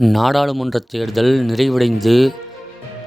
நாடாளுமன்ற தேர்தல் நிறைவடைந்து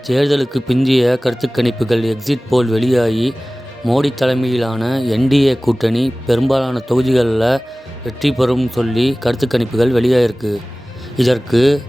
தேர்தலுக்கு பிந்தைய கருத்துக்கணிப்புகள் எக்ஸிட் போல் வெளியாகி மோடி தலைமையிலான என்டிஏ கூட்டணி பெரும்பாலான தொகுதிகளில் வெற்றி பெறும் சொல்லி கருத்துக்கணிப்புகள் வெளியாகிருக்கு இதற்கு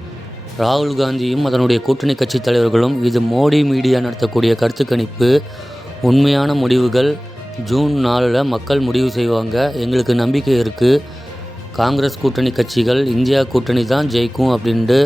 ராகுல் காந்தியும் அதனுடைய கூட்டணி கட்சி தலைவர்களும் இது மோடி மீடியா நடத்தக்கூடிய கருத்துக்கணிப்பு உண்மையான முடிவுகள் ஜூன் நாலில் மக்கள் முடிவு செய்வாங்க. எங்களுக்கு நம்பிக்கை இருக்குது காங்கிரஸ் கூட்டணி கட்சிகள் இந்தியா கூட்டணி தான் ஜெயிக்கும் அப்படின்ட்டு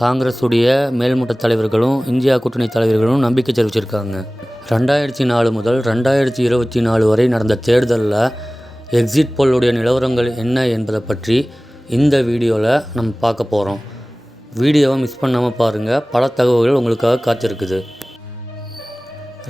காங்கிரஸுடைய மேல்மட்ட தலைவர்களும் இந்தியா கூட்டணி தலைவர்களும் நம்பிக்கை தெரிவிச்சிருக்காங்க. ரெண்டாயிரத்தி நாலு முதல் ரெண்டாயிரத்தி இருபத்தி நாலு வரை நடந்த தேர்தலில் எக்ஸிட் போலுடைய நிலவரங்கள் என்ன என்பதை பற்றி இந்த வீடியோவில் நம்ம பார்க்க போகிறோம் வீடியோவை மிஸ் பண்ணாமல் பாருங்கள் பல தகவல்கள் உங்களுக்காக காத்திருக்குது.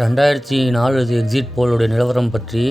ரெண்டாயிரத்தி நாலு எக்ஸிட் போலுடைய நிலவரம் பற்றி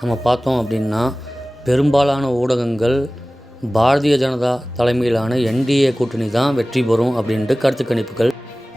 நம்ம பார்த்தோம் அப்படின்னா பெரும்பாலான ஊடகங்கள் பாரதிய ஜனதா தலைமையிலான என்டிஏ கூட்டணி தான் வெற்றி பெறும் அப்படின்ட்டு கருத்து கணிப்புகள்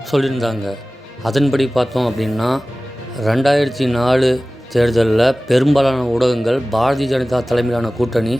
சொல்லியிருந்தாங்க. அதன்படி பார்த்தோம் அப்படின்னா ரெண்டாயிரத்தி நாலு தேர்தலில் பெரும்பாலான ஊடகங்கள் பாரதிய ஜனதா தலைமையிலான கூட்டணி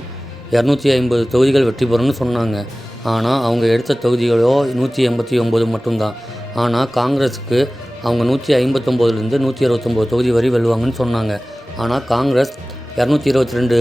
இரநூத்தி ஐம்பது தொகுதிகள் வெற்றி பெறும்னு சொன்னாங்க. ஆனால் அவங்க எடுத்த தொகுதிகளோ நூற்றி எண்பத்தி ஒம்பது மட்டும்தான். ஆனால் காங்கிரஸுக்கு அவங்க நூற்றி ஐம்பத்தொம்போதுலேருந்து நூற்றி அறுபத்தொம்போது தொகுதி வரை வெல்லுவாங்கன்னு சொன்னாங்க. ஆனால் காங்கிரஸ் இரநூத்தி இருபத்தி ரெண்டு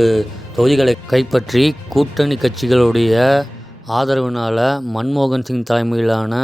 தொகுதிகளை கைப்பற்றி கூட்டணி கட்சிகளுடைய ஆதரவினால் மன்மோகன் சிங் தலைமையிலான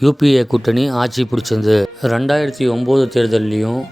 யூபிஏ கூட்டணி ஆட்சி பிடிச்சிருந்து ரெண்டாயிரத்தி ஒம்பது தேர்தல்லையும்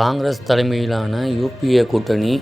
காங்கிரஸ் தலைமையிலான யூபிஏ கூட்டணி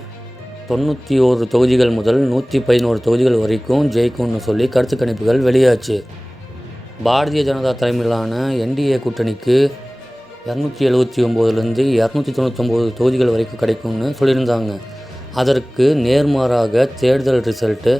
தொண்ணூற்றி ஒரு தொகுதிகள் முதல் நூற்றி பதினோரு தொகுதிகள் வரைக்கும் ஜெயிக்கும்னு சொல்லி கருத்து கணிப்புகள் வெளியாச்சு. பாரதிய ஜனதா தலைமையிலான என்டிஏ கூட்டணிக்கு இரநூத்தி எழுபத்தி ஒம்போதுலேருந்து இரநூத்தி தொண்ணூத்தொம்போது தொகுதிகள் வரைக்கும் கிடைக்கும்னு சொல்லியிருந்தாங்க. அதற்கு நேர்மாறாக தேர்தல் ரிசல்ட்டு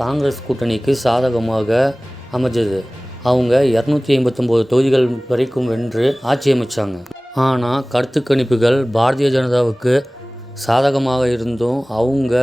காங்கிரஸ் கூட்டணிக்கு சாதகமாக அமைஞ்சது. அவங்க இரநூத்தி ஐம்பத்தொம்போது தொகுதிகள் வரைக்கும் வென்று ஆட்சி அமைச்சாங்க. ஆனால் கருத்து கணிப்புகள் பாரதிய ஜனதாவுக்கு சாதகமாக இருந்தும் அவங்க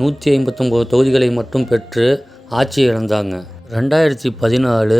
நூற்றி ஐம்பத்தொம்போது தொகுதிகளை மட்டும் பெற்று ஆட்சி இழந்தாங்க. ரெண்டாயிரத்தி பதினாலு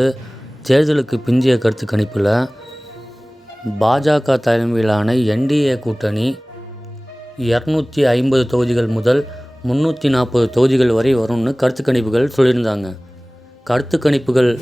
தேர்தலுக்கு பிந்தைய கருத்து கணிப்பில் பாஜக தலைமையிலான என்டிஏ கூட்டணி இரநூத்தி ஐம்பது தொகுதிகள் முதல் முந்நூற்றி நாற்பது தொகுதிகள் வரை வரும்னு கருத்து கணிப்புகள் சொல்லியிருந்தாங்க. கருத்து கணிப்புகள்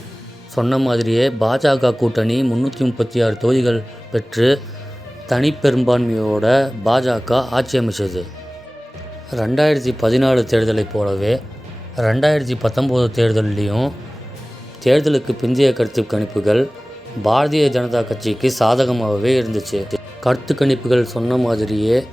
சொன்ன மாதிரியே பாஜக கூட்டணி முந்நூற்றி முப்பத்தி ஆறு தொகுதிகள் பெற்று தனிப்பெரும்பான்மையோட பாஜக ஆட்சி அமைச்சது. ரெண்டாயிரத்தி பதினாலு தேர்தலைப் போலவே ரெண்டாயிரத்தி பத்தொம்போது தேர்தல்லையும் தேர்தலுக்கு பிந்தைய கருத்து கணிப்புகள் பாரதிய ஜனதா கட்சிக்கு சாதகமாகவே இருந்துச்சு. கருத்து கணிப்புகள் சொன்ன மாதிரியே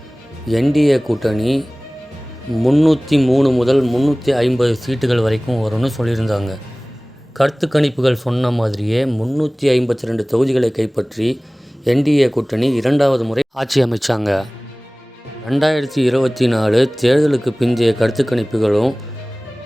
என்டிஏ கூட்டணி முந்நூற்றி மூணு முதல் முந்நூற்றி ஐம்பது சீட்டுகள் வரைக்கும் வரும்னு சொல்லியிருந்தாங்க. கருத்து கணிப்புகள் சொன்ன மாதிரியே முந்நூற்றி ஐம்பத்தி ரெண்டு தொகுதிகளை கைப்பற்றி என்டிஏ கூட்டணி இரண்டாவது முறை ஆட்சி அமைச்சாங்க. ரெண்டாயிரத்தி இருபத்தி நாலு தேர்தலுக்கு பிந்தைய கருத்து கணிப்புகளும்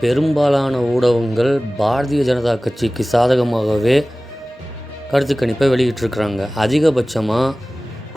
பெரும்பாலான ஊடகங்கள் பாரதிய ஜனதா கட்சிக்கு சாதகமாகவே கருத்து கணிப்பை வெளியிட்டிருக்கிறாங்க. அதிகபட்சமாக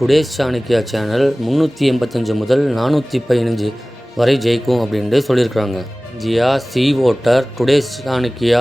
டுடேஸ் சாணக்கியா சேனல் முந்நூற்றி எண்பத்தஞ்சு முதல் நானூற்றி பதினஞ்சு வரை ஜெயிக்கும் அப்படின்ட்டு சொல்லியிருக்கிறாங்க. ஜியா C voter today's Chanakya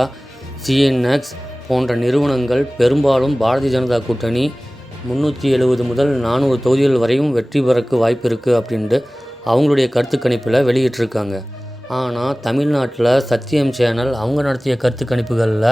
CNX போன்ற நிறுவனங்கள் பெரும்பாலும் பாரதிய ஜனதா கூட்டணி முந்நூற்றி எழுபது முதல் நானூறு தொகுதிகள் வரையும் வெற்றி பெறக்கு வாய்ப்பு இருக்குது அப்படின்ட்டு அவங்களுடைய கருத்து கணிப்பில் வெளியிட்டிருக்காங்க. ஆனால் தமிழ்நாட்டில் சத்தியம் சேனல் அவங்க நடத்திய கருத்து கணிப்புகளில்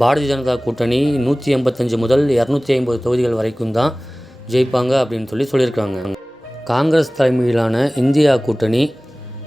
பாரதிய ஜனதா கூட்டணி நூற்றி எண்பத்தஞ்சு முதல் இரநூத்தி ஐம்பது தொகுதிகள் வரைக்கும் தான் ஜெயிப்பாங்க அப்படின்னு சொல்லி சொல்லியிருக்காங்க. காங்கிரஸ் தலைமையிலான இந்தியா கூட்டணி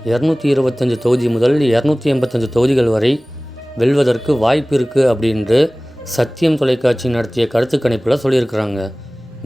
இரநூத்தி இருபத்தஞ்சி தொகுதி முதல் இரநூத்தி எண்பத்தஞ்சு தொகுதிகள் வரை வெல்வதற்கு வாய்ப்பு இருக்குது அப்படின்று சத்தியம் தொலைக்காட்சி நடத்திய கருத்து கணிப்பில் சொல்லியிருக்கிறாங்க.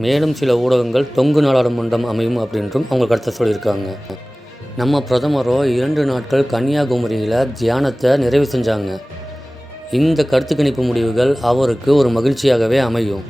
மேலும் சில ஊடகங்கள் தொங்கு நாடாளுமன்றம் அமையும் அப்படின்றும் அவங்க கருத்தை சொல்லியிருக்காங்க. நம்ம பிரதமரோ இரண்டு நாட்கள் கன்னியாகுமரியில் தியானத்தை நிறைவு செஞ்சாங்க. இந்த கருத்து கணிப்பு முடிவுகள் அவருக்கு ஒரு மகிழ்ச்சியாகவே அமையும்.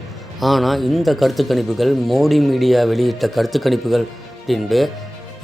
ஆனால் இந்த கருத்து கணிப்புகள் மோடி மீடியா வெளியிட்ட கருத்து கணிப்புகள் அப்படின்ட்டு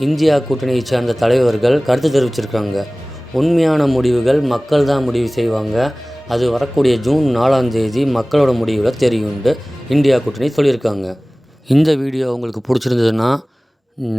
இந்தியா கூட்டணியை சார்ந்த தலைவர்கள் கருத்து தெரிவிச்சிருக்காங்க. உண்மையான முடிவுகள் மக்கள் தான் முடிவு செய்வாங்க. அது வரக்கூடிய ஜூன் நாலாம் தேதி மக்களோட முடிவில் தெரியும்னு இந்தியா கூட்டணி சொல்லியிருக்காங்க. இந்த வீடியோ உங்களுக்கு பிடிச்சிருந்ததுன்னா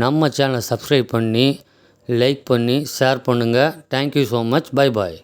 நம்ம சேனலை சப்ஸ்கிரைப் பண்ணி லைக் பண்ணி ஷேர் பண்ணுங்கள் thank you so much bye bye